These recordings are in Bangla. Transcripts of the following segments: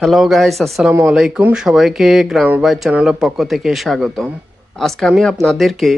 হ্যালো গাইস আসসালামু আলাইকুম সবাইকে গ্রামের বাই চ্যানেলের পক্ষ থেকে স্বাগতম। আজকে আমি আপনাদেরকে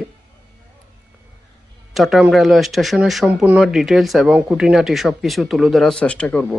চট্টগ্রাম রেলওয়ে স্টেশনের সম্পূর্ণ ডিটেলস এবং কুটিনাটি সব কিছু তুলে ধরার চেষ্টা করব।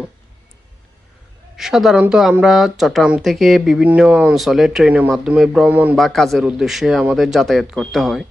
সাধারণত আমরা চট্টগ্রাম থেকে বিভিন্ন অঞ্চলে ট্রেনের মাধ্যমে ভ্রমণ বা কাজের উদ্দেশ্যে আমাদের যাতায়াত করতে হয়।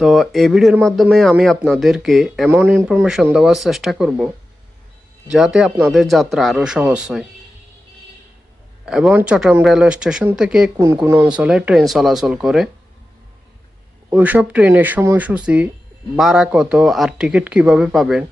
তো এই ভিডিওর মাধ্যমে আমি আপনাদেরকে এমন ইনফরমেশন দেওয়ার চেষ্টা করব, যাতে আপনাদের যাত্রা আরও সহজ হয়। এবং চট্টগ্রাম রেলওয়ে স্টেশন থেকে কোন কোন অঞ্চলে ট্রেন চলাচল করে? ওইসব ট্রেনের সময়সূচি বাড়া কত আর টিকিট কীভাবে পাবেন?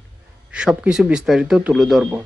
সব কিছু বিস্তারিত তুলে ধরব।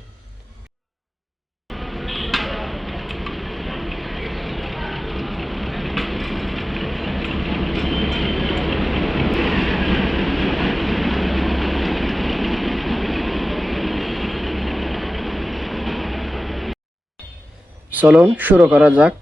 চলুন শুরু করা যাক।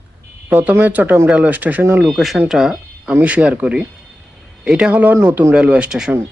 প্রথমে চট্টগ্রাম রেলওয়ে স্টেশনের লোকেশনটা আমি শেয়ার করি। এটা হলো নতুন রেলওয়ে স্টেশন।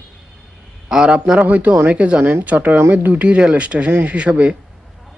আর আপনারা হয়তো অনেকে জানেন, চট্টগ্রামে দুটি রেল স্টেশন হিসাবে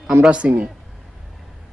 আমরা চিনি।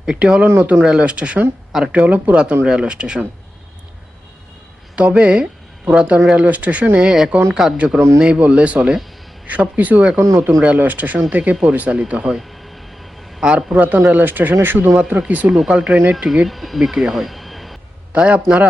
একটি হলো নতুন রেলওয়ে স্টেশন আর একটি হলো পুরাতন রেলওয়ে স্টেশন। তবে পুরাতন রেলওয়ে স্টেশনে এখন কার্যক্রম নেই বললে চলে। সব কিছু এখন নতুন রেলওয়ে স্টেশন থেকে পরিচালিত হয়। আর পুরাতন রেল স্টেশনে শুধুমাত্র কিছু লোকাল ট্রেনের টিকিট বিক্রি হয়। তাই আপনারা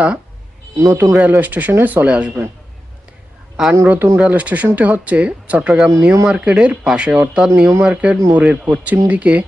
নতুন রেলওয়ে স্টেশনে চলে আসবেন। আর নতুন রেল স্টেশনটি হচ্ছে চট্টগ্রাম নিউ মার্কেটের পাশে, অর্থাৎ নিউ মার্কেট মোড়ের পশ্চিম দিকে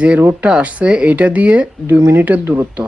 যে রোডটা আসছে, এইটা দিয়ে দুই মিনিটের দূরত্ব।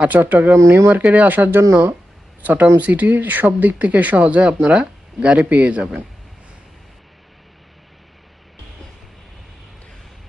আর চট্টগ্রাম নিউ মার্কেটে আসার জন্য চট্টগ্রাম সিটির সব দিক থেকে সহজে আপনারা গাড়ি পেয়ে যাবেন।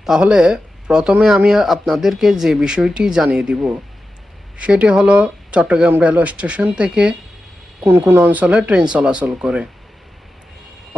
তাহলে প্রথমে আমি আপনাদেরকে যে বিষয়টি জানিয়ে দিব, সেটি হলো চট্টগ্রাম রেলওয়ে স্টেশন থেকে কোন কোন অঞ্চলে ট্রেন চলাচল করে।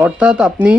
অর্থাৎ আপনি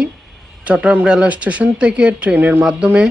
চট্টগ্রাম রেলওয়ে স্টেশন থেকে ট্রেনের মাধ্যমে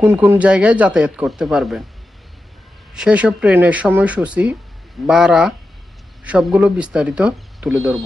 কোন কোন জায়গায় যাতায়াত করতে পারবেন। সেসব ট্রেনের সময়সূচি, ভাড়া, সবগুলো বিস্তারিত তুলে ধরব।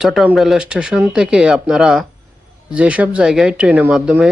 চট্টগ্রাম রেলওয়ে স্টেশন থেকে আপনারা যেসব জায়গায় ট্রেনের মাধ্যমে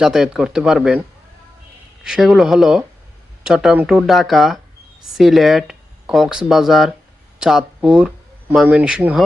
যাতায়াত করতে পারবেন, সেগুলো হলো চট্টগ্রাম টু ঢাকা, সিলেট, কক্সবাজার, চাঁদপুর, ময়মনসিংহ,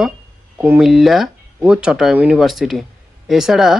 কুমিল্লা ও চট্টগ্রাম ইউনিভার্সিটি। এছাড়া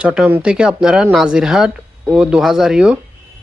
চট্টগ্রাম থেকে আপনারা নাজিরহাট ও দুহাজারিও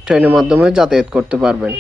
ট্রেনের মাধ্যমে যাতায়াত করতে পারবেন।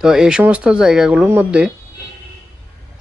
তো এই সমস্ত জায়গাগুলোর মধ্যে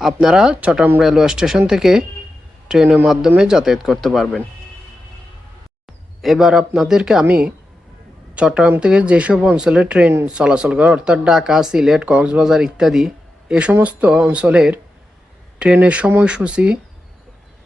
আপনারা চট্টগ্রাম রেলওয়ে স্টেশন থেকে ট্রেনের মাধ্যমে যাতায়াত করতে পারবেন। এবার আপনাদেরকে আমি চট্টগ্রাম থেকে যেসব অঞ্চলে ট্রেন চলাচল করে, অর্থাৎ ঢাকা, সিলেট, কক্সবাজার ইত্যাদি, এ সমস্ত অঞ্চলের ট্রেনের সময়সূচি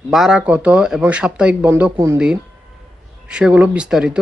ভাড়া কত এবং সাপ্তাহিক বন্ধ কোন দিন, সেগুলো বিস্তারিত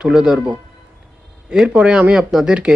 তুলে ধরব। এরপরে আমি আপনাদেরকে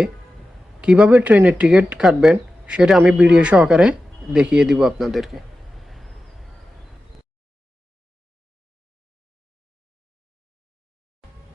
কীভাবে ট্রেনের টিকিট কাটবেন, সেটা আমি ভিডিও সহকারে দেখিয়ে দিব আপনাদেরকে।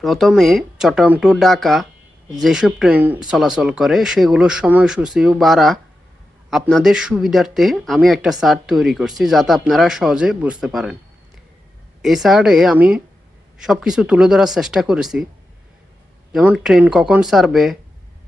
প্রথমে চট্টগ্রাম টু ঢাকা যেসব ট্রেন চলাচল করে, সেগুলোর সময়সূচি ও ভাড়া আপনাদের সুবিধার্থে আমি একটা চার্ট তৈরি করছি, যাতে আপনারা সহজে বুঝতে পারেন। এই চার্টে আমি সব কিছু তুলে ধরার চেষ্টা করেছি। যেমন ট্রেন কখন ছাড়বে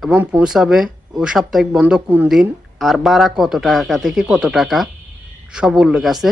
এবং পৌঁছাবে ও সাপ্তাহিক বন্ধ কোন দিন আর ভাড়া কত টাকা থেকে কত টাকা, সব উল্লেখ আছে।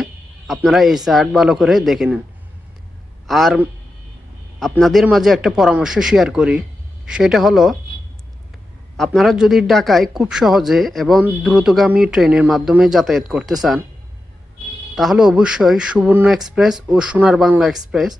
আপনারা এই চার্ট ভালো করে দেখে নিন। আর আপনাদের মাঝে একটা পরামর্শ শেয়ার করি। সেটা হলো, আপনারা যদি ঢাকায় খুব সহজে এবং দ্রুতগামী ট্রেনের মাধ্যমে যাতায়াত করতে চান, তাহলে অবশ্যই সুবর্ণ এক্সপ্রেস ও সোনার বাংলা এক্সপ্রেস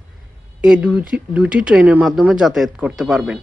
এই দুইটি দুইটি ট্রেনের মাধ্যমে যাতায়াত করতে পারবেন।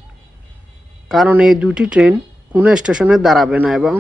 কারণ এই দুটি ট্রেন কোনো স্টেশনে দাঁড়াবে না এবং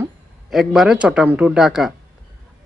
একবারে চট্টগ্রাম টু ঢাকা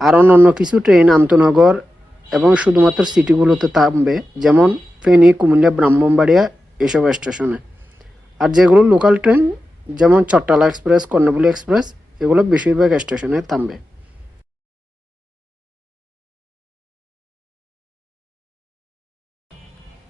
আর অন্যান্য কিছু ট্রেন, আন্তনগর এবং শুধুমাত্র সিটিগুলোতে থামবে, যেমন ফেনী, কুমিল্লা, ব্রাহ্মণবাড়িয়া এসব স্টেশনে। আর যেগুলো লোকাল ট্রেন যেমন চট্টালা এক্সপ্রেস কর্ণফুলি এক্সপ্রেস এগুলো বেশিরভাগ স্টেশনে থামবে।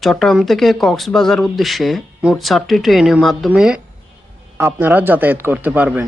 চট্টগ্রাম থেকে কক্সবাজার উদ্দেশ্যে মোট চারটি ট্রেনের মাধ্যমে আপনারা যাতায়াত করতে পারবেন।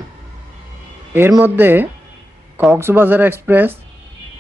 এর মধ্যে কক্সবাজার এক্সপ্রেস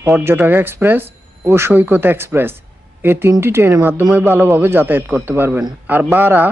পর্যটক এক্সপ্রেস ও সৈকত এক্সপ্রেস এই তিনটি ট্রেনের মাধ্যমে ভালোভাবে যাতায়াত করতে পারবেন। আর বারা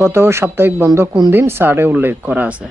কত সাপ্তাহিক বন্ধ কোন দিন সার্টে উল্লেখ করা আছে।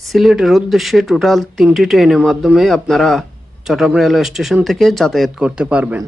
সিলেটের উদ্দেশ্যে টোটাল তিনটি ট্রেনের মাধ্যমে আপনারা চট্টগ্রাম রেলওয়ে স্টেশন থেকে যাতায়াত করতে পারবেন।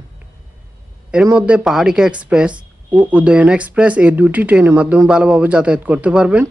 এর মধ্যে পাহাড়িকা এক্সপ্রেস ও উদয়ন এক্সপ্রেস এই দুটি ট্রেনের মাধ্যমে ভালোভাবে যাতায়াত করতে পারবেন।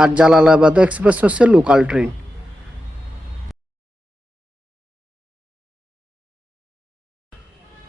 আর জালালাবাদ এক্সপ্রেস হচ্ছে লোকাল ট্রেন।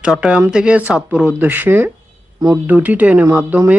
চট্টগ্রাম থেকে চাঁদপুর উদ্দেশ্যে মোট দুটি ট্রেনের মাধ্যমে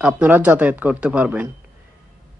আপনারা যাতায়াত করতে পারবেন।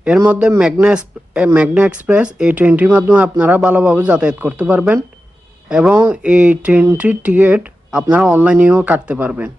এর মধ্যে এ, মেঘনা এক্সপ্রেস এই ট্রেনটির মাধ্যমে আপনারা ভালোভাবে যাতায়াত করতে পারবেন এবং এই ট্রেনটির টিকিট আপনারা অনলাইনেও কাটতে পারবেন।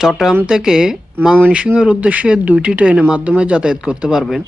চট্টগ্রাম থেকে ময়মনসিংহের উদ্দেশ্যে দুইটি ট্রেনের মাধ্যমে যাতায়াত করতে পারবেন।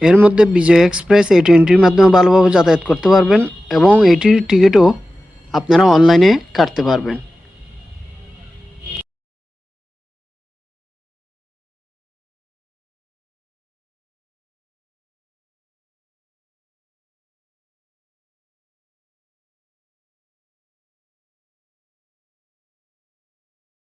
এর মধ্যে বিজয় এক্সপ্রেস এই ট্রেনটির মাধ্যমে ভালোভাবে যাতায়াত করতে পারবেন এবং এটির টিকিটও আপনারা অনলাইনে কাটতে পারবেন।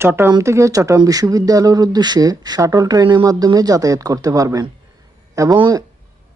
চট্টগ্রাম থেকে চট্টগ্রাম বিশ্ববিদ্যালয়ের উদ্দেশ্যে শাটল ট্রেনের মাধ্যমে যাতায়াত করতে পারবেন এবং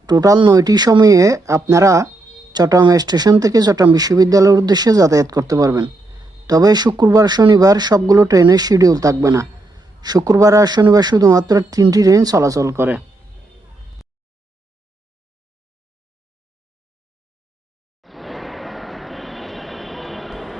টোটাল নয়টি সময়ে আপনারা চট্টগ্রাম স্টেশন থেকে চট্টগ্রাম বিশ্ববিদ্যালয়ের উদ্দেশ্যে যাতায়াত করতে পারবেন। তবে শুক্রবার, শনিবার সবগুলো ট্রেনের শিডিউল থাকবে না। শুক্রবার আর শনিবার শুধুমাত্র তিনটি ট্রেন চলাচল করে।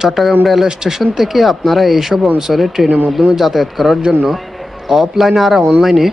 চট্টগ্রাম রেলওয়ে স্টেশন থেকে আপনারা এইসব অঞ্চলে ট্রেনের মাধ্যমে যাতায়াত করার জন্য অফলাইনে আর অনলাইনে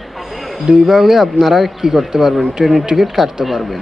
দুইভাবে আপনারা কি করতে পারবেন? ট্রেনের টিকিট কাটতে পারবেন।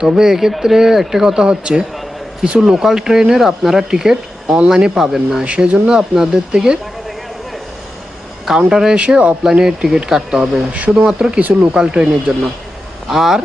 তবে এক্ষেত্রে একটা কথা হচ্ছে, কিছু লোকাল ট্রেনের আপনারা টিকিট অনলাইনে পাবেন না। সেই জন্য আপনাদের থেকে কাউন্টারে এসে অফলাইনে টিকিট কাটতে হবে। শুধুমাত্র কিছু লোকাল ট্রেনের জন্য। আর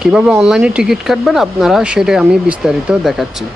কীভাবে অনলাইনে টিকিট কাটবেন আপনারা সেটা আমি বিস্তারিত দেখাচ্ছি।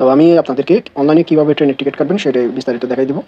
তো আমি আপনাদেরকে অনলাইনে কীভাবে ট্রেনের টিকিট কাটবেন সেটা বিস্তারিত দেখাই দিব।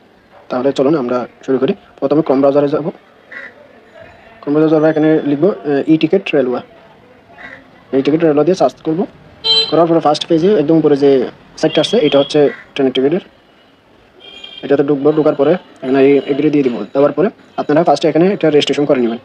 তাহলে চলুন আমরা শুরু করি। প্রথমে ক্রম ব্রাউজারে যাব। ক্রম ব্রাউজারে এখানে লিখব ই টিকিট রেলওয়ে এই টিকিট রেলওয়ে দিয়ে সার্চ করব। করার পরে ফার্স্ট পেজে একদম উপরে যে সাইটটা আসছে এটা হচ্ছে ট্রেনের টিকিটের এটাতে ঢুকবো, ঢোকার পরে এখানে এগ্রি দিয়ে দিব। দেওয়ার পরে আপনারা ফার্স্টে এখানে একটা রেজিস্ট্রেশন করে নেবেন।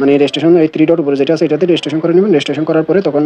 মানে রেজিস্ট্রেশন এই থ্রি ডট উপরে যেটা আছে, এটাতে রেজিস্ট্রেশন করে নেবেন। রেজিস্ট্রেশন করার পরে তখন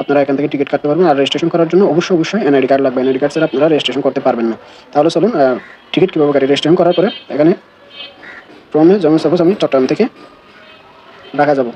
আপনারা এখান থেকে টিকিট কাটতে পারবেন। আর রেজিস্ট্রেশন করার জন্য অবশ্যই অবশ্যই এনআইডি কার্ড লাগবে। এনআইডি কার্ড ছাড়া আপনারা রেজিস্ট্রেশন করতে পারবেন না। তাহলে চলুন টিকিট কীভাবে কাটি? রেজিস্ট্রেশন করার পরে এখানে প্রথমে যেমন সাপোজ আমি চট্টগ্রাম থেকে ঢাকা যাব।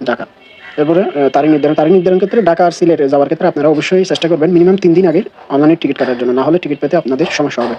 ঢাকা। এরপরে তারিখ নির্ধারণ তারিখ নির্ধারণ ক্ষেত্রে ঢাকা আর সিলেটে যাওয়ার ক্ষেত্রে আপনারা অবশ্যই চেষ্টা করবেন মিনিমাম তিন দিন আগে অনলাইনে টিকিট কাটার জন্য। না হলে টিকিট পেতে আপনাদের সমস্যা হবে।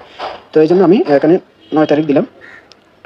তো এই জন্য আমি এখানে নয় তারিখ দিলাম।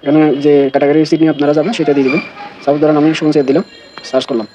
এখানে যে ক্যাটাগরি সিট নিয়ে আপনারা যাবেন, সেটা দিয়ে দেবেন। সাপোজ ধরেন আমি সুমন সেট দিলাম সার্চ করলাম।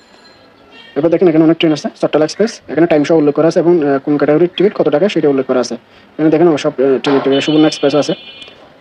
এরপর দেখেন এখানে অনেক ট্রেন আছে চট্টলা এক্সপ্রেস এখানে টাইম সহ উল্লেখ করা আছে এবং কোন ক্যাটাগরির টিকিট কত টাকা সেটা উল্লেখ করা আছে। এখানে দেখেন সব ট্রেনের টিকিট, সুবর্ণ এক্সপ্রেস আছে।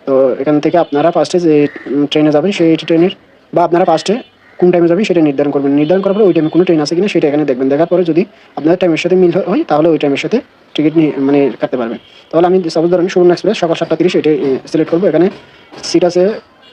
তো এখান থেকে আপনারা ফার্স্টে যে ট্রেনে যাবেন, সেই ট্রেনের বা আপনারা ফার্স্টে কোন টাইমে যাবেন, সেটা নির্ধারণ করবেন। নির্ধারণ করার পরে ওই টাইমে কোনো ট্রেন আছে কিনা, সেটা এখানে দেখবেন। দেখার পরে যদি আপনাদের টাইমের সাথে মিল হয়, তাহলে ওই টাইমের সাথে টিকিট মানে কাটতে পারবেন। তাহলে আমি সাপোজ ধরেন সুবর্ণ এক্সপ্রেস সকাল সাতটা তিরিশ এটাই সিলেক্ট করব। এখানে সিট আছে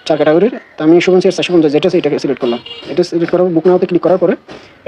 চার ক্যাটাগরির তো আমি সিট চারশো পঞ্চাশ যেটা এটাকে সিলেক্ট করলাম। এটা সিলেক্ট করার বুক নাওতে ক্লিক করার পরে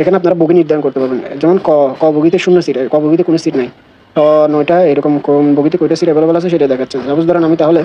এখানে আপনারা বগি নির্ধারণ করতে পারবেন। যেমন ক ক বগিতে শূন্য সিট ক বগিতে কোনো সিট নাই। ট, নয়টা, এরকম কোন বগিতে কয়টা সিট অ্যাভেলেবল আছে সেটা দেখাচ্ছে। সাপোজ ধরেন আমি তাহলে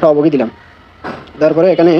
ট বগি দিলাম। তারপরে এখানে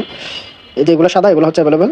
এই যেগুলো সাদা, এগুলো হচ্ছে অ্যাভেলেবেল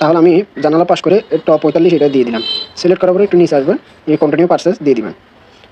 তাহলে আমি জানালা পাস করে টপ পঁয়তাল্লিশ এটা দিয়ে দিলাম। সিলেক্ট করার পরে একটু নিচে আসবেন। এই কন্টিনিউ পার্সেস দিয়ে দিবেন।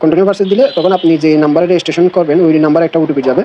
কন্টিনিউ পার্সেস দিলে তখন আপনি যে নাম্বারে রেজিস্ট্রেশন করবেন, ওই নাম্বারে একটা ওটিপি যাবে।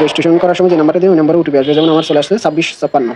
রেজিস্ট্রেশন করার সময় যে নাম্বারটা দিয়ে ওই নাম্বারে ওটিপি আসবে। যেমন আমার চলে আসছে ছাব্বিশ ছাপ্পান্ন।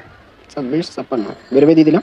ছাব্বিশ ছাপ্পান্ন। বেরোবে দিয়ে দিলাম।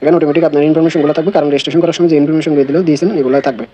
এখানে অটোমেটিক আপনার ইনফরমেশনগুলো থাকবে, কারণ রেজিস্ট্রেশন করার সময় যে ইনফরমেশন দিয়ে দিলেও দিয়েছেন এগুলো থাকবে।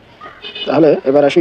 তাহলে এবার আসি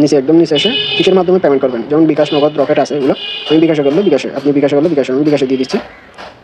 নিচে, একদম নিচে এসে কিসের মাধ্যমে পেমেন্ট করবেন? যেমন বিকাশ নগদ রকেট আছে এগুলো আমি বিকাশে করলে বিকাশে, আপনি বিকাশে করলে বিকাশে, আমি বিকাশে দিয়ে দিচ্ছি।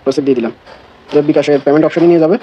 প্রসেস দিয়ে দিলাম। বিকাশের পেমেন্ট অপশনে নিয়ে যাবে।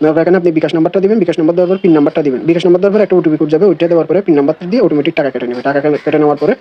তারপর এখানে আপনি বিকাশ নাম্বারটা দিবেন, বিকাশ নাম্বার দেওয়ার পর পিন নাম্বারটা দিবেন। বিকাশ নাম্বার দেওয়ার পর একটা ওটিপি কোড যাবে, ওইটা দেওয়ার পরে পিন নাম্বারটা দিয়ে অটোমেটিক টাকা কেটে নেবে। টাকা কেটে নেওয়ার পরে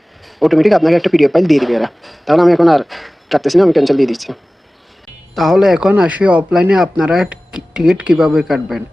অটোমেটিক আপনাকে একটা পিডিএফ ফাইল দিয়ে দিবে এরা। তাহলে আমি এখন আর কাটতেছি না, আমি ক্যান্সেল দিয়ে দিচ্ছি। তাহলে এখন আসি অফলাইনে আপনারা টিকিট কীভাবে কাটবেন?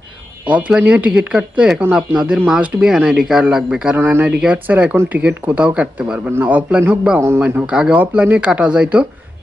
অফলাইনে টিকিট কাটতে এখন আপনাদের মাস্ট বি এনআইডি কার্ড লাগবে। কারণ এনআইডি কার্ড ছাড়া এখন টিকিট কোথাও কাটতে পারবেন না। অফলাইন হোক বা অনলাইন হোক। আগে অফলাইনে কাটা যাইতো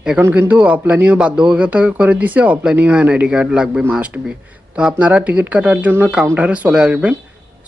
এখন কিন্তু অফলাইনেও বাধ্যবাধকতা করে দিছে অফলাইনেও এনআইডি কার্ড লাগবে মাস্ট বি তো আপনারা টিকিট কাটার জন্য কাউন্টারে চলে আসবেন।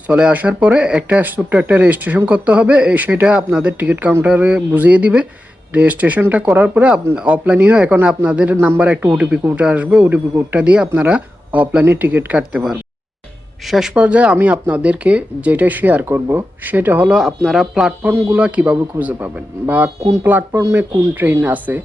চলে আসার পরে একটা ছোট্ট একটা রেজিস্ট্রেশন করতে হবে সেটা আপনাদের টিকিট কাউন্টারে বুঝিয়ে দিবে। রেজিস্ট্রেশনটা করার পরে অফলাইনেও এখন আপনাদের নাম্বার একটা ওটিপি কোড আসবে ওটিপি কোডটা দিয়ে আপনারা অফলাইনে টিকিট কাটতে পারবেন। শেষ পর্যায়ে আমি আপনাদেরকে যেটা শেয়ার করব, সেটা হলো আপনারা প্ল্যাটফর্মগুলো কীভাবে খুঁজে পাবেন বা কোন প্ল্যাটফর্মে কোন ট্রেন আছে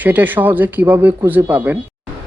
সেটা সহজে কীভাবে খুঁজে পাবেন?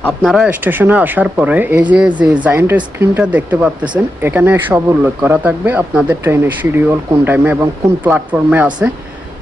আপনারা স্টেশনে আসার পরে এই যে যে জায়েন্ট স্ক্রিনটা দেখতে পাচ্ছেন এখানে সব উল্লেখ করা থাকবে। আপনাদের ট্রেনের শিডিউল কোন টাইমে এবং কোন প্ল্যাটফর্মে আছে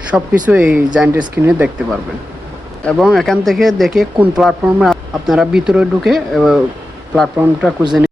সব কিছু এই জায়েন্ট স্ক্রিনে দেখতে পারবেন। এবং এখান থেকে দেখে কোন প্ল্যাটফর্মে আপনারা ভিতরে ঢুকে প্ল্যাটফর্মটা খুঁজে নিন।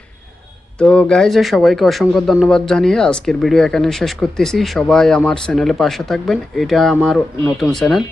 তো গাইজে সবাইকে অসংখ্য ধন্যবাদ জানিয়ে আজকের ভিডিও এখানে শেষ করতেছি। সবাই আমার চ্যানেলে পাশে থাকবেন। এটা আমার নতুন চ্যানেল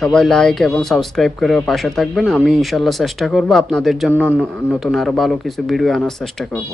সবাই লাইক এবং সাবস্ক্রাইব করে পাশে থাকবেন। আমি ইনশাল্লাহ চেষ্টা করব আপনাদের জন্য নতুন আরও ভালো কিছু ভিডিও আনার চেষ্টা করব।